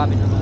pegar a menina.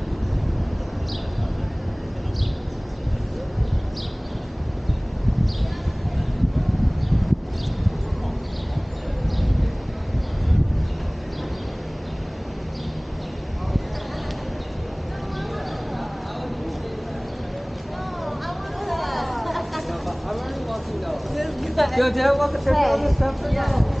Good day, welcome to.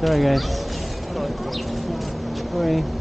Sorry guys. Sorry.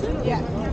Yeah.